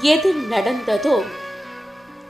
எது நடந்ததோ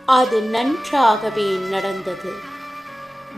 அது நன்றாகவே நடந்தது.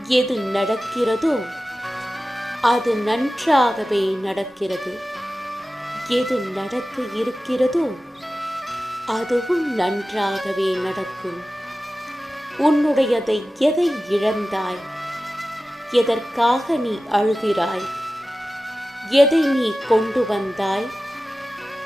எது நடக்கிறதோ அது நன்றாகவே நடக்கிறது. எது நடக்க இருக்கிறதோ அதுவும் நன்றாகவே நடக்கும். உன்னுடையதை எதை இழந்தாய்? எதற்காக நீ அழுகிறாய்? எதை நீ கொண்டு வந்தாய்?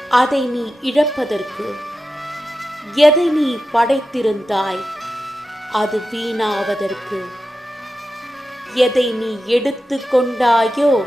அதை நீ இழப்பதற்கு எதை நீ படைத்திருந்தாய்? அது வீணாவதற்கு. எதை நீ எடுத்து கொண்டாயோ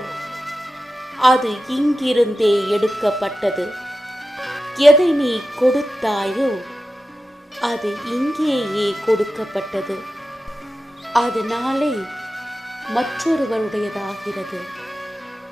அது இங்கிருந்தே எடுக்கப்பட்டது. எதை நீ கொடுத்தாயோ அது இங்கேயே கொடுக்கப்பட்டது. அது நாளை மற்றொருவருடையதாகிறது.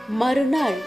மறுநாள்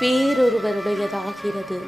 வேறொருவருடையதாகிறது.